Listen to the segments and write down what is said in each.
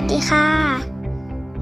วัสดีค่ะ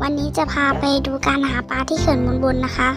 วันนี้จะพาไปดูการหาปลาที่เขื่อนมูลบุญนะคะ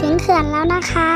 ถึงเขื่อนแล้วนะคะ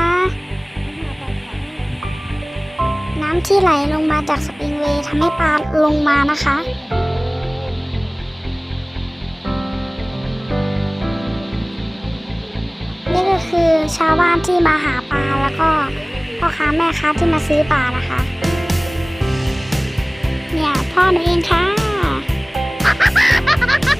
น้ำที่ไหลลงมาจากสปริงเวย์ทำให้ปลาลงมานะคะนี่ก็คือชาวบ้านที่มาหาปลาแล้วก็ พ่อค้าแม่ค้าที่มาซื้อปลานะคะ เนี่ยพ่อหนูเองค่ะ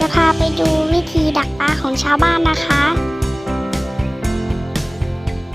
จะพาไปดูวิธีดักปลาของชาวบ้านนะคะ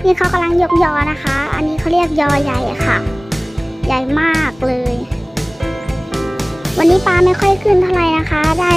นี่เขากำลังยกยอนะคะ อันนี้เขาเรียกยอใหญ่ค่ะ ใหญ่มากเลย วันนี้ปลาไม่ค่อยขึ้นเท่าไหร่นะคะ ได้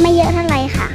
ไม่เยอะเท่าไหร่ค่ะ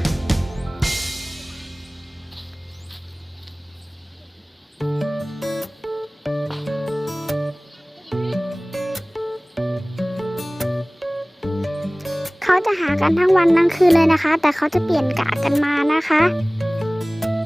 เขาจะหากันทั้งวันทั้งคืนเลยนะคะ แต่เขาจะเปลี่ยนกะกันมานะคะ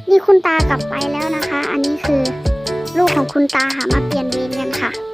นี่คุณตากลับไปแล้วนะคะ อันนี้คือ ลูกของคุณตาหามาเปลี่ยนเวรกันค่ะ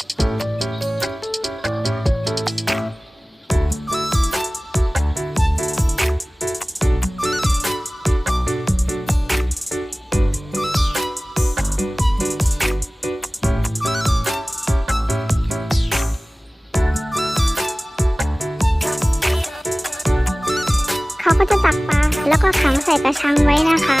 ก็ขังใส่กระชังไว้นะคะ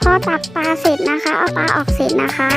พอตักปลาเสร็จนะคะ เอาปลาออกเสร็จนะคะ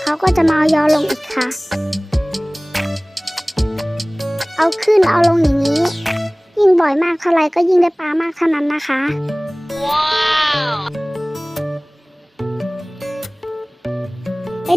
เขาก็จะมาเอายอลงอีกค่ะ เอาขึ้นเอาลงอย่างนี้ ยิ่งบ่อยมากเท่าไรก็ยิ่งได้ปลามากเท่านั้นนะคะไป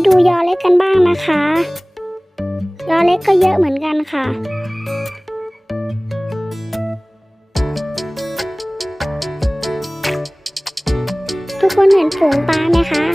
ดูยอเล็กกันบ้างนะคะ ยอเล็กก็เยอะเหมือนกันค่ะทุกคนเห็นฝูงปลาไหมคะ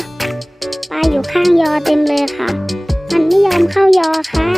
ปลาอยู่ข้างยอเต็มเลยค่ะ มันไม่ยอมเข้ายอค่ะ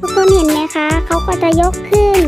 ทุกคนเห็นไหมคะ เขาก็จะยกขึ้น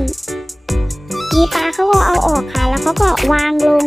มีปลาเขาก็เอาออกค่ะ แล้วเขาก็วางลง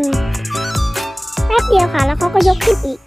แป๊บเดียวค่ะ แล้วเขาก็ยกขึ้นอีก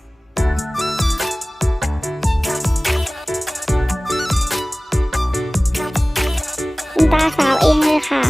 คุณตาสาวเองเลยค่ะ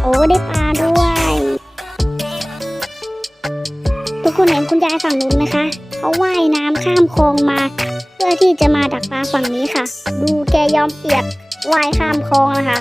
โอ้ได้ปลาด้วย ทุกคนเห็นคุณยายฝั่งนู้นไหมคะเขาว่ายน้ำข้ามคลองมา เพื่อที่จะมาดักปลาฝั่งนี้ค่ะ ดูแกยอมเปียก ว่ายข้ามคลองนะคะ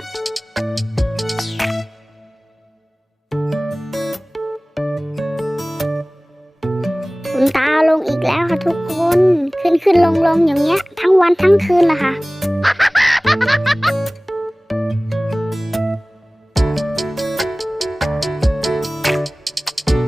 คุณตาลงอีกแล้วค่ะทุกคน ขึ้นขึ้นลงลงอย่างเงี้ย ทั้งวันทั้งคืนละค่ะ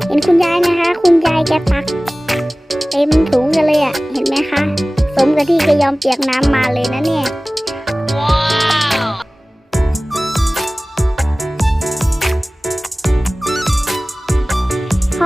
เห็นคุณยายนะคะ คุณยายแกตัก เต็มถุงกันเลยอะ่ะ เห็นไหมคะ สมกับที่แกยอมเปียกน้ำมาเลยนะเนี่ย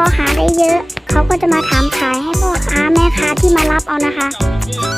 พอหาได้เยอะ เขาก็จะมาถามขายให้พ่อค้าแม่ค้าที่มารับเอานะคะ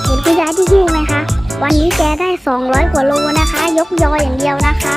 เห็นคุณยายที่หิ้วไหมคะ วันนี้แกได้ 200 กว่าโลนะคะ ยกยออย่างเดียวนะคะ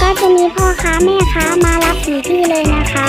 ก็จะมีพ่อค้าแม่ค้ามารับถึงที่เลยนะคะ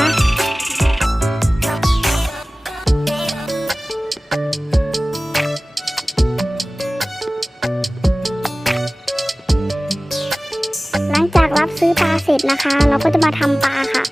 ร็จนะคะ เราก็จะมาทำปลาค่ะ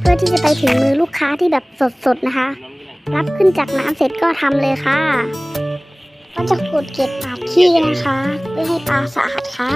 เพื่อที่จะไปถึงมือลูกค้าที่แบบสดๆนะคะ รับขึ้นจากน้ำเสร็จก็ทำเลยค่ะ ก็จะขุดเก็บปาดขี้นะคะ เพื่อให้ปลาสะอาดค่ะ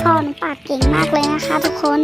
พ่อหนูปาดเก่งมากเลยนะคะ ทุกคน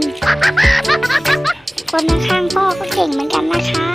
คนข้างพ่อก็เก่งเหมือนกันนะคะ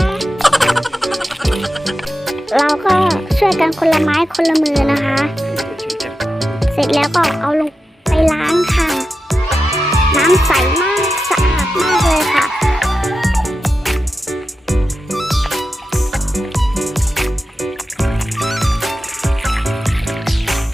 เราก็ช่วยกันคนละไม้คนละมือนะคะ เสร็จแล้วก็เอาลงไปล้างค่ะ น้ำใสมากสะอาดมากเลยค่ะ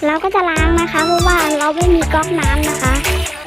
เราก็จะล้างนะคะ เพราะว่าเราไม่มีก๊อกน้ำนะคะ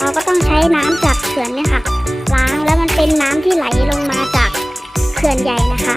เราก็ต้องใช้น้ำจากเขื่อนเนี่ยค่ะ ล้างแล้วมันเป็นน้ำที่ไหลลงมาจากเขื่อนใหญ่นะคะ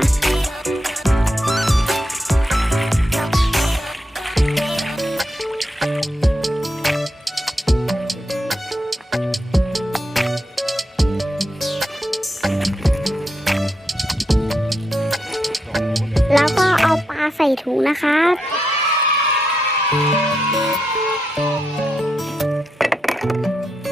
ใส่ถุงนะคะ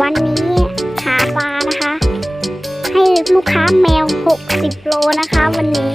วันนี้หาปลานะคะ ให้ลูกค้าแมว 60 โลนะคะวันนี้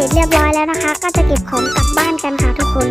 ร็จเรียบร้อยแล้วนะคะ ก็จะเก็บของกลับบ้านกันค่ะทุกคน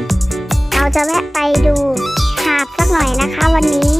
เราจะแวะไปดูหาดสักหน่อยนะคะวันนี้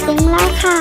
ถึงแล้วค่ะ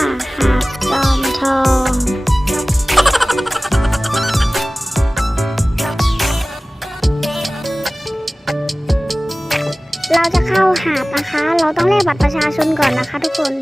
เราจะเข้าหาดนะคะ เราต้องแลกบัตรประชาชนก่อนนะคะ ทุกคน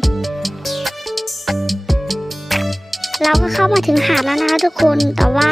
เราก็เข้ามาถึงหาดแล้วนะคะ ทุกคน แต่ว่า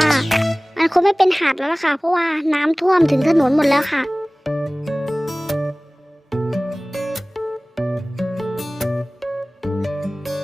มันคงไม่เป็นหาดแล้วล่ะค่ะ เพราะว่าน้ำท่วมถึงถนนหมดแล้วค่ะ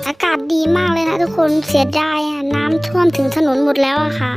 อากาศดีมากเลยนะทุกคน เสียดายอะน้ำท่วมถึงถนนหมดแล้วอะค่ะ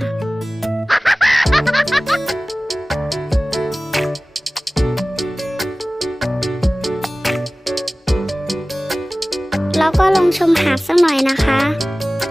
ก็ลงชมหาดสักหน่อยนะคะ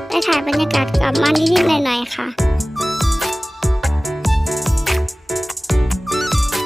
ได้ถ่ายบรรยากาศกลับมานิดๆหน่อยๆค่ะ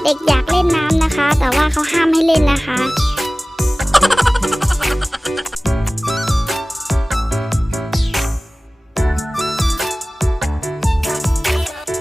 เด็กอยากเล่นน้ำนะคะ แต่ว่าเขาห้ามให้เล่นนะคะ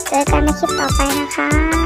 เจอกันในคลิปต่อไปนะคะ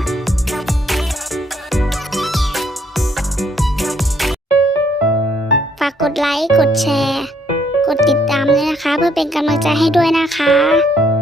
ากกดไลค์ กดแชร์ กดติดตามด้วยนะคะ เพื่อเป็นกำลังใจให้ด้วยนะคะ